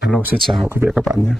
Hello, xin chào quý vị và các bạn nhé.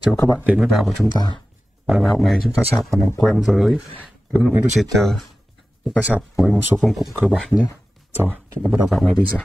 Chào các bạn đến với bài học của chúng ta. Và bài học này chúng ta sẽ học và làm quen với ứng dụng Illustrator. Chúng ta sẽ học với một số công cụ cơ bản nhé. Rồi, chúng ta bắt đầu vào ngay bây giờ.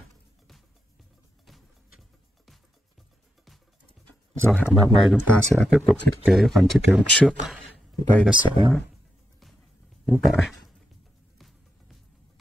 Rồi, bài học này chúng ta sẽ tiếp tục thiết kế phần thiết kế hôm trước. Đây là sẽ rút lại.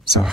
Rồi.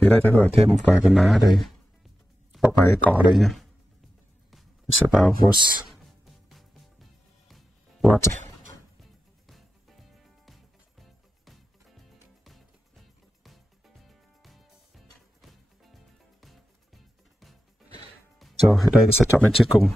Thì đây ta gửi thêm một vài cái lá ở đây. có phải cái cỏ đây nhé سبعة about what? So, đây sẽ chọn lên trên cùng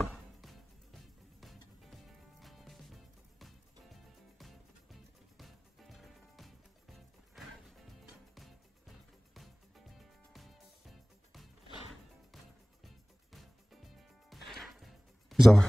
Rồi,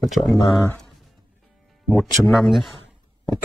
ta chọn là 1.5 nhé. Ok.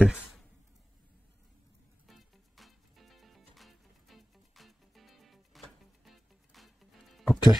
Ok.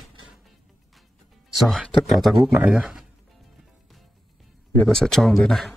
Rồi, tất cả ta group lại nhé. Bây giờ ta sẽ cho dưới này.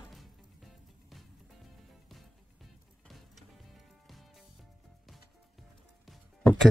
Ok,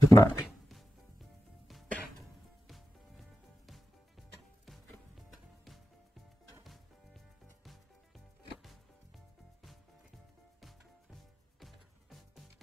group lại.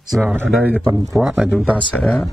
Rồi, ở đây phần quát này chúng ta sẽ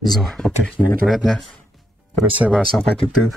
Rồi, ok, mình internet nhé. Tôi sẽ vào sang file thứ tư.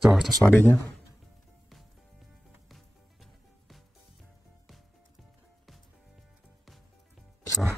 Rồi, ta xóa đi nhé. Rồi.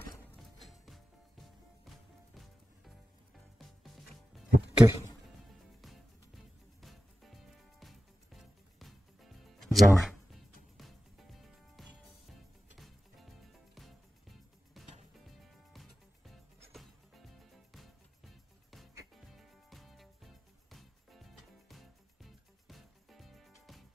Ok. Rồi.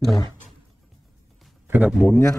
Rồi. Cái đập 4 nhé.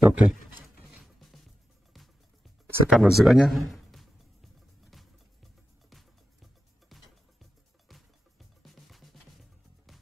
Ok. Sẽ cắt vào giữa nhé.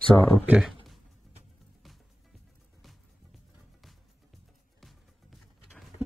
Rồi, ok.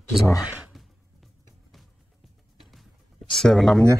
Rồi. Xe vào 5 nhé.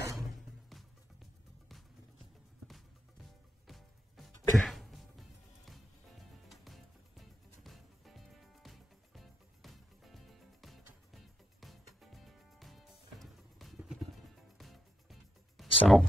So.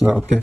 Oh. Okay.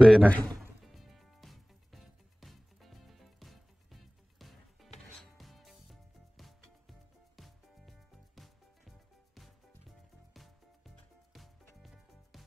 Bene.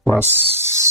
Mas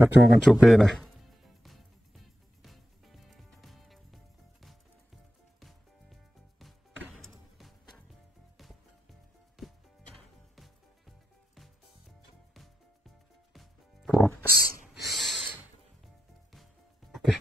đặt cho con chữ P này. Box. Ok.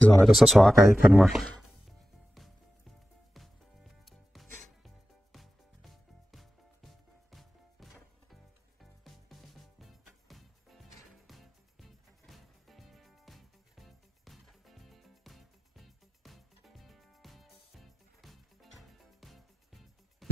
Rồi, tôi sẽ xóa cái phần ngoài.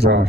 Rồi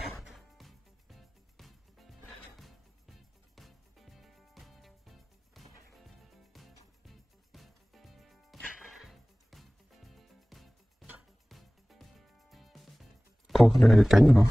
Ô, đây là cái cánh của nó.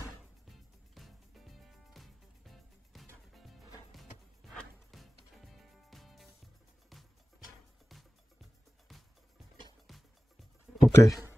Okay.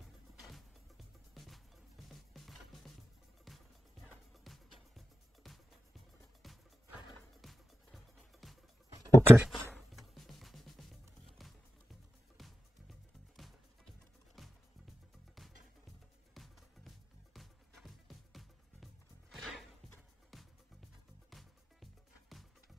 Oke.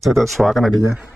Saya tak suara kan adanya.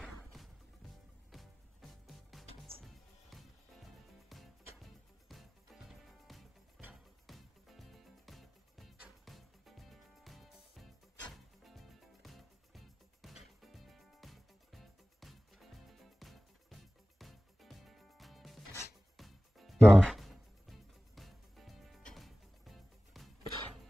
Rồi.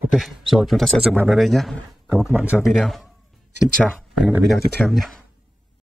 Ok, rồi chúng ta sẽ dừng vào đây nhé. Cảm ơn các bạn xem video. Xin chào, hẹn gặp lại video tiếp theo nhé.